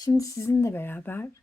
Şimdi sizinle beraber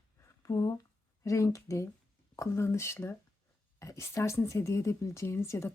bu renkli, kullanışlı, e, isterseniz hediye edebileceğiniz ya da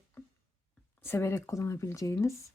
severek kullanabileceğiniz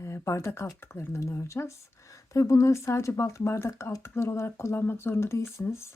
e, bardak altlıklarından öreceğiz. Tabi bunları sadece bardak altlıkları olarak kullanmak zorunda değilsiniz.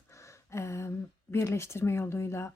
E, Birleştirme yoluyla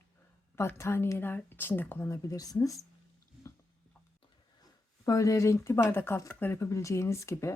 battaniyeler için de kullanabilirsiniz. Böyle renkli bardak altlıklar yapabileceğiniz gibi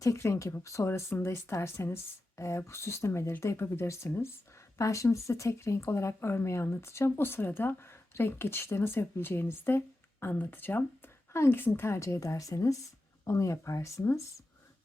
tek renk yapıp sonrasında isterseniz bu süslemeleri de yapabilirsiniz. Ben şimdi size tek renk olarak örmeyi anlatacağım. O sırada renk geçişleri nasıl yapabileceğinizi de anlatacağım. Hangisini tercih ederseniz onu yaparsınız.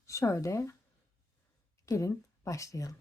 Şöyle gelin başlayalım.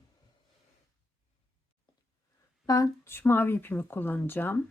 Ben şu mavi ipimi kullanacağım.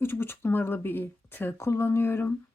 3,5 numaralı bir tığ kullanıyorum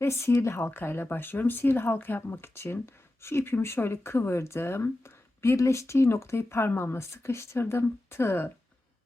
ve sihirli halkayla başlıyorum. Sihirli halka yapmak için şu ipimi şöyle kıvırdım. Birleştiği noktayı parmağımla sıkıştırdım. Tığ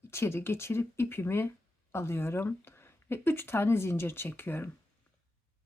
içeri geçirip ipimi alıyorum ve 3 tane zincir çekiyorum.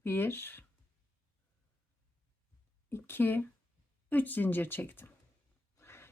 1 2 3 zincir çektim.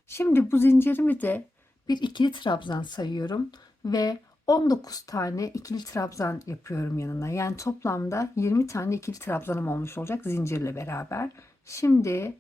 Şimdi bu zincirimi de bir ikili trabzan sayıyorum ve 19 tane ikili trabzan yapıyorum yanına. Yani toplamda 20 tane ikili trabzanım olmuş olacak zincirle beraber. Şimdi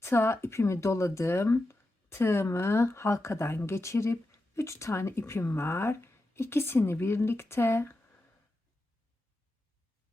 tığ ipimi doladım. Tığımı halkadan geçirip 3 tane ipim var. İkisini birlikte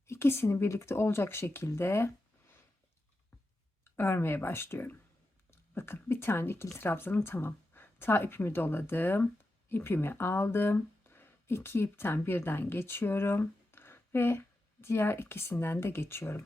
ikisini birlikte olacak şekilde örmeye başlıyorum. Bakın bir tane ikili trabzanım tamam. Ta ipimi doladım. ipimi aldım. İki ipten birden geçiyorum ve diğer ikisinden de geçiyorum.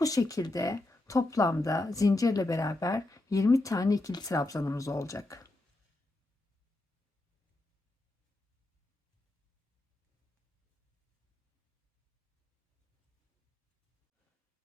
Bu şekilde toplamda zincirle beraber 20 tane ikili trabzanımız olacak.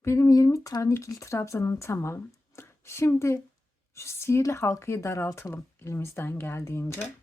Benim 20 tane ikili trabzanım tamam. Şimdi şu sihirli halkayı daraltalım elimizden geldiğince.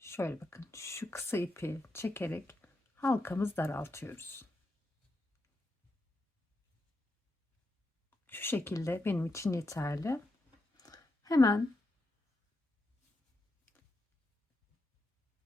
Şöyle bakın şu kısa ipi çekerek halkamız daraltıyoruz. Şu şekilde benim için yeterli. Hemen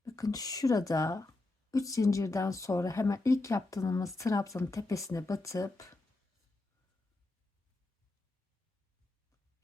bakın şurada 3 zincirden sonra hemen ilk yaptığımız trabzanın tepesine batıp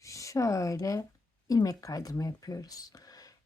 şöyle ilmek kaydırma yapıyoruz.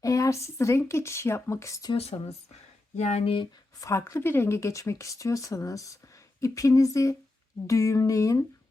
Eğer siz renk geçişi yapmak istiyorsanız yani farklı bir renge geçmek istiyorsanız ipinizi düğümleyin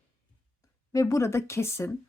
ve burada kesin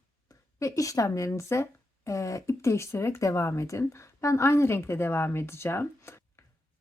ve işlemlerinize e, ip değiştirerek devam edin. Ben aynı renkle devam edeceğim.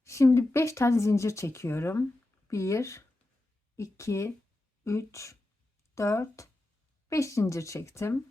Şimdi 5 tane zincir çekiyorum. 1 2 3 4 5 zincir çektim.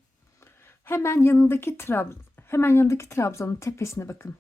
Hemen yanındaki trab hemen yanındaki trabzanın tepesine bakın.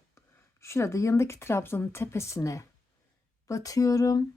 Şurada yanındaki trabzanın tepesine batıyorum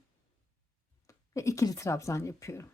ve ikili trabzan yapıyorum.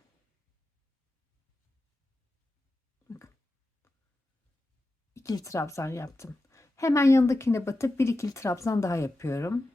İkili trabzan yaptım. Hemen yanındakine batıp bir ikili trabzan daha yapıyorum.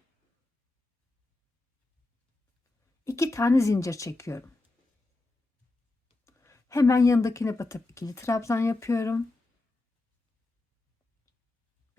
İki tane zincir çekiyorum. Hemen yanındakine batıp ikili trabzan yapıyorum.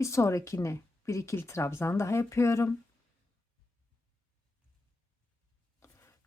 Bir sonrakine bir ikili trabzan daha yapıyorum.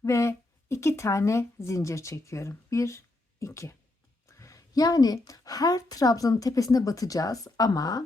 Ve iki tane zincir çekiyorum. Bir, iki. Yani her trabzanın tepesine batacağız ama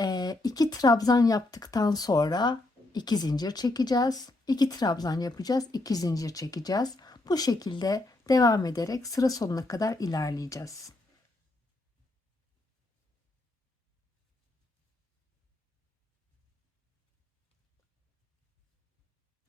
e, iki trabzan yaptıktan sonra iki zincir çekeceğiz. iki trabzan yapacağız. iki zincir çekeceğiz. Bu şekilde devam ederek sıra sonuna kadar ilerleyeceğiz.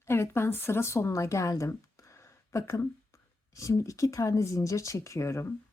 Evet ben sıra sonuna geldim. Bakın şimdi iki tane zincir çekiyorum.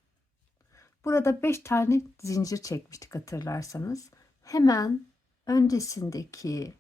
Burada beş tane zincir çekmiştik hatırlarsanız. Hemen öncesindeki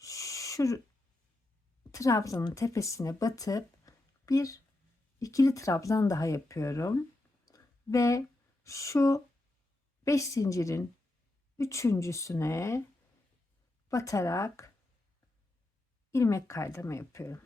şu trabzanın tepesine batıp bir ikili trabzan daha yapıyorum. Ve şu beş zincirin üçüncüsüne batarak ilmek kaydırma yapıyorum.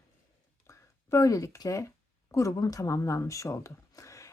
Böylelikle grubum tamamlanmış oldu.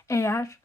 Eğer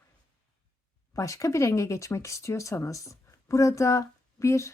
başka bir renge geçmek istiyorsanız burada bir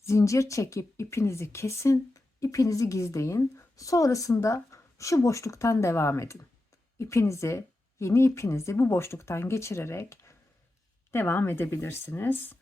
zincir çekip ipinizi kesin, ipinizi gizleyin. Sonrasında şu boşluktan devam edin. İpinizi, yeni ipinizi bu boşluktan geçirerek devam edebilirsiniz.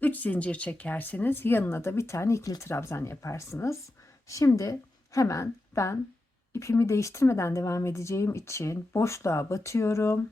3 zincir çekersiniz. Yanına da bir tane ikili trabzan yaparsınız. Şimdi hemen ben ipimi değiştirmeden devam edeceğim için boşluğa batıyorum.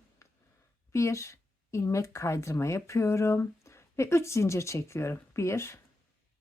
Bir ilmek kaydırma yapıyorum ve 3 zincir çekiyorum. 1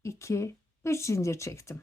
2 3 zincir çektim.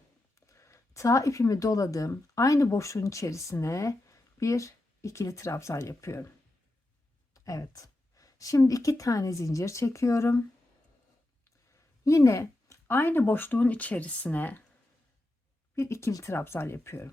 Ta ipimi doladım. Aynı boşluğun içerisine bir ikili trabzan yapıyorum. Evet. Şimdi iki tane zincir çekiyorum. Yine aynı boşluğun içerisine bir ikili trabzan yapıyorum.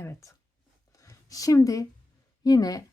Evet. Şimdi yine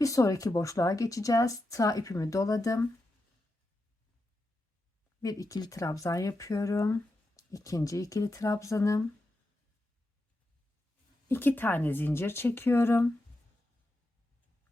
bir sonraki boşluğa geçeceğiz. Sağ ipimi doladım. Bir ikili trabzan yapıyorum. İkinci ikili trabzanım. İki tane zincir çekiyorum.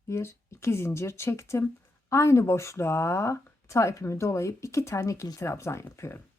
Bir, iki zincir çektim. Aynı boşluğa ta ipimi dolayıp iki tane ikili trabzan yapıyorum.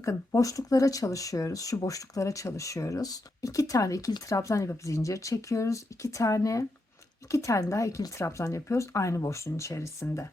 Bakın boşluklara çalışıyoruz. Şu boşluklara çalışıyoruz. İki tane ikili trabzan yapıp zincir çekiyoruz. İki tane, iki tane daha ikili trabzan yapıyoruz aynı boşluğun içerisinde.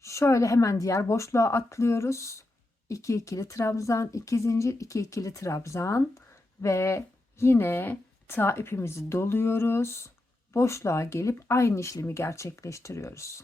Şöyle hemen diğer boşluğa atlıyoruz. 2 ikili trabzan, 2 zincir, 2 ikili trabzan ve yine ta ipimizi doluyoruz. Boşluğa gelip aynı işlemi gerçekleştiriyoruz.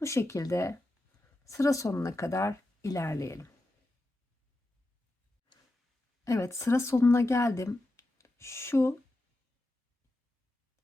Bu şekilde sıra sonuna kadar ilerleyelim. Evet sıra sonuna geldim. Şu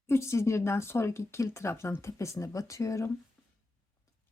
3 zincirden sonraki ikili trabzanın tepesine batıyorum.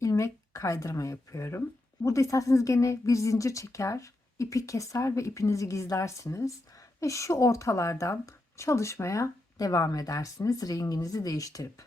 ilmek kaydırma yapıyorum. Burada isterseniz gene bir zincir çeker, ipi keser ve ipinizi gizlersiniz. Ve şu ortalardan çalışmaya devam edersiniz. Renginizi değiştirip.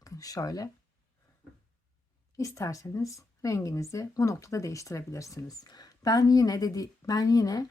Bakın şöyle. İsterseniz renginizi bu noktada değiştirebilirsiniz. Ben yine dedi ben yine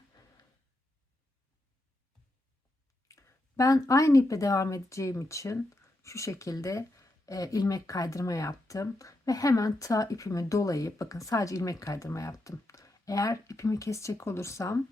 ben aynı iple devam edeceğim için şu şekilde e, ilmek kaydırma yaptım ve hemen ta ipimi dolayıp bakın sadece ilmek kaydırma yaptım. Eğer ipimi kesecek olursam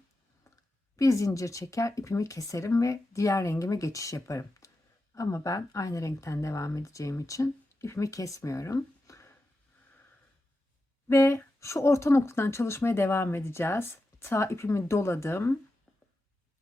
bir zincir çeker ipimi keserim ve diğer rengime geçiş yaparım. Ama ben aynı renkten devam edeceğim için ipimi kesmiyorum. Ve şu orta noktadan çalışmaya devam edeceğiz. Ta ipimi doladım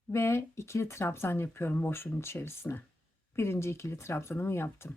ve ikili trabzan yapıyorum boşluğun içerisine. Birinci ikili trabzanımı yaptım.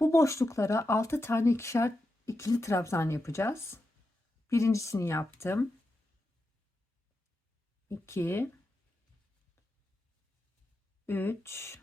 Bu boşluklara 6 tane ikişer ikili trabzan yapacağız. Birincisini yaptım. 2 3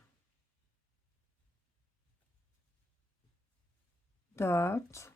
4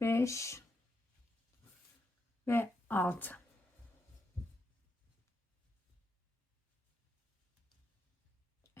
5 ve 6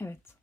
Evet.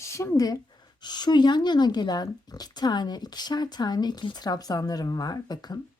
Şimdi şu yan yana gelen iki tane, ikişer tane ikili trabzanlarım var. Bakın.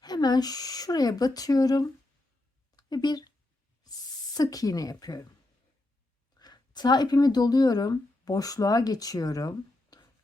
Hemen şuraya batıyorum ve bir sık iğne yapıyorum. Ta ipimi doluyorum, boşluğa geçiyorum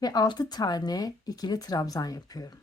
ve 6 tane ikili trabzan yapıyorum.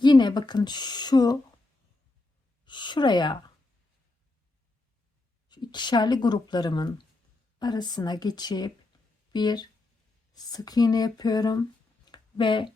Yine bakın şu şuraya şu ikişerli gruplarımın arasına geçip bir sık iğne yapıyorum ve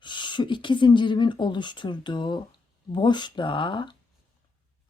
şu iki zincirimin oluşturduğu boşluğa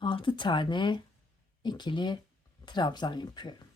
6 tane ikili trabzan yapıyorum.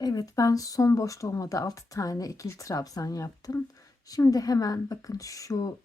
Evet ben son boşluğuma da 6 tane ikili trabzan yaptım. Şimdi hemen bakın şu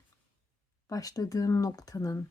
başladığım noktanın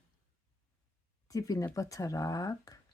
dibine batarak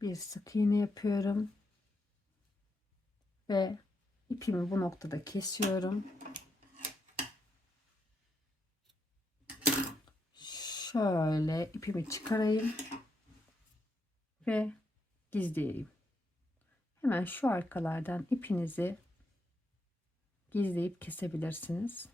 bir sık iğne yapıyorum Ve ipimi bu noktada kesiyorum. Şöyle ipimi çıkarayım ve gizleyeyim. Hemen şu arkalardan ipinizi gizleyip kesebilirsiniz.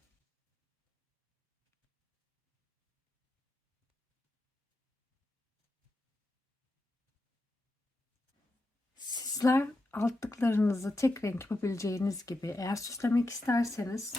Sizler altlıklarınızı tek renk yapabileceğiniz gibi eğer süslemek isterseniz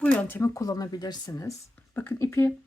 bu yöntemi kullanabilirsiniz. Bakın ipi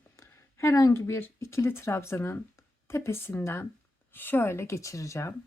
herhangi bir ikili trabzanın tepesinden şöyle geçireceğim.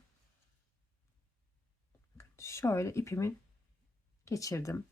Şöyle ipimi geçirdim.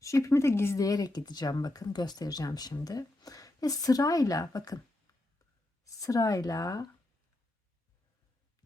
Şu ipimi de gizleyerek gideceğim. Bakın göstereceğim şimdi. Ve sırayla bakın sırayla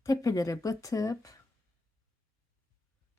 tepelere batıp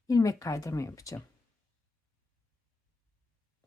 ilmek kaydırma yapacağım.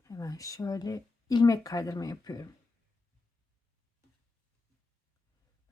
Hemen şöyle ilmek kaydırma yapıyorum.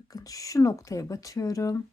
Bakın şu noktaya batıyorum.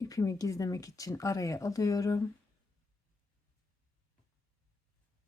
İpimi gizlemek için araya alıyorum.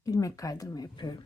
İlmek kaydırma yapıyorum.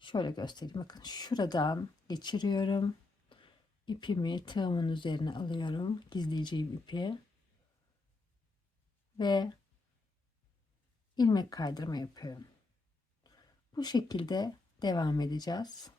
Şöyle göstereyim. Bakın şuradan geçiriyorum. İpimi tığımın üzerine alıyorum. Gizleyeceğim ipi. Ve ilmek kaydırma yapıyorum. Bu şekilde devam edeceğiz.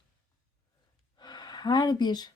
Her bir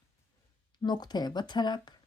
noktaya batarak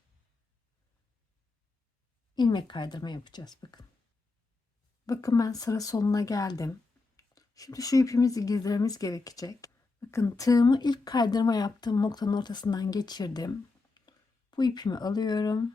ilmek kaydırma yapacağız. Bakın. Bakın ben sıra sonuna geldim. Şimdi şu ipimizi gizlememiz gerekecek. Bakın tığımı ilk kaydırma yaptığım noktanın ortasından geçirdim. Bu ipimi alıyorum.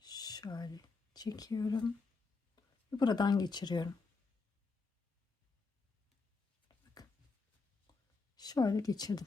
Şöyle çekiyorum. Ve buradan geçiriyorum. Bakın. Şöyle geçirdim.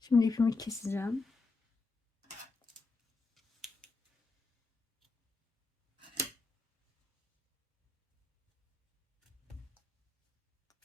Şimdi ipimi keseceğim.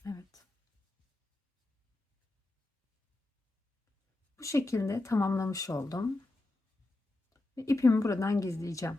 Evet. Bu şekilde tamamlamış oldum. Ve ipimi buradan gizleyeceğim.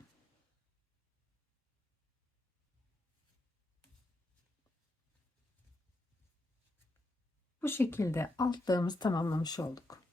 Bu şekilde altlığımızı tamamlamış olduk.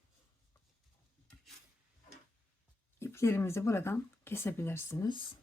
İplerimizi buradan kesebilirsiniz.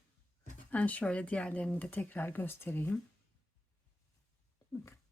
Ben şöyle diğerlerini de tekrar göstereyim. Bakın.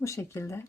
Bu şekilde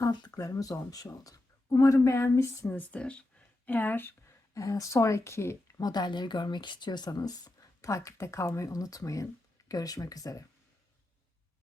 altlıklarımız olmuş oldu. Umarım beğenmişsinizdir. Eğer e, sonraki modelleri görmek istiyorsanız takipte kalmayı unutmayın. Görüşmek üzere.